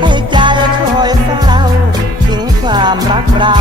ให้ใจคอยเศร้าถึงความรักเรา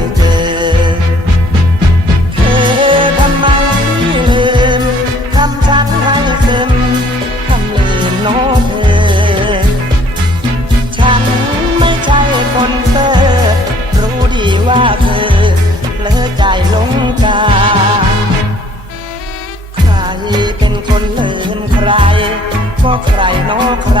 น้องใคร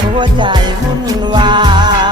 หัวใจวุ่นวาย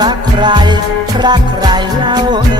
รักใคร รักใครเล่าเอ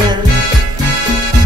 อ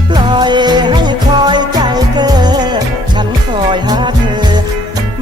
ปล่อยให้คอยใจเกิดฉันคอยหาเธอ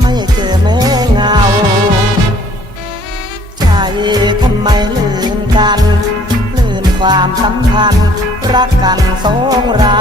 ไม่เจอแม่เงา ใจทำไมลืมกัน ลืมความสัมพันธ์ รักกันสองเรา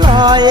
ปล่อย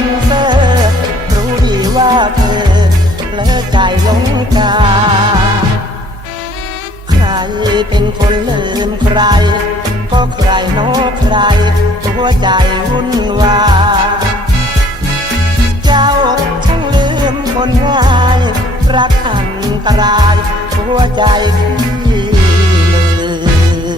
นเซอร์รู้ดีว่าเธอเลอใจหลงกา ใครเป็นคนลืมใคร ก็ใครโน้ใคร หัวใจวุ่นวายเจ้าช่างลืมคนง่าย รักอันตราย หัวใจ